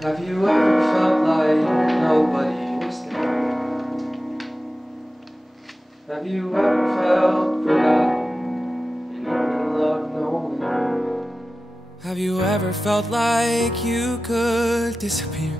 Have you ever felt like nobody was there? Have you ever felt forgotten and in the love nowhere? Have you ever felt like you could disappear?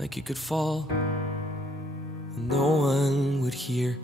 Like you could fall and no one would hear?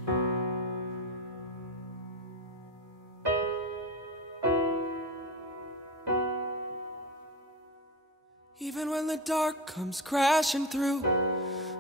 Even when the dark comes crashing through,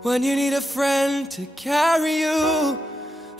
when you need a friend to carry you,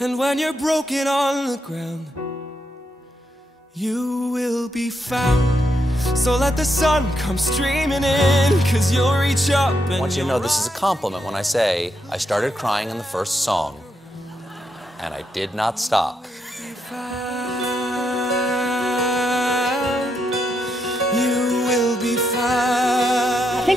and when you're broken on the ground, you will be found. So let the sun come streaming in, cause you'll reach up and I want you to know this is a compliment when I say I started crying in the first song, and I did not stop.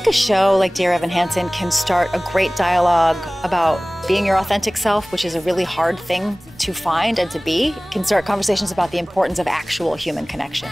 Think a show like Dear Evan Hansen can start a great dialogue about being your authentic self, which is a really hard thing to find and to be. It can start conversations about the importance of actual human connection.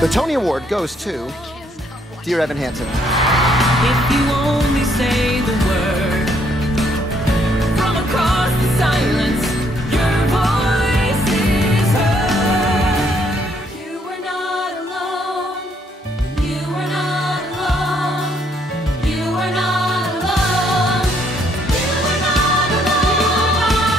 The Tony Award goes to Dear Evan Hansen.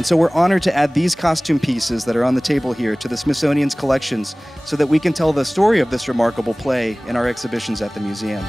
And so we're honored to add these costume pieces that are on the table here to the Smithsonian's collections so that we can tell the story of this remarkable play in our exhibitions at the museum.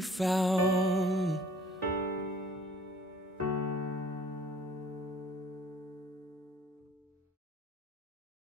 Found.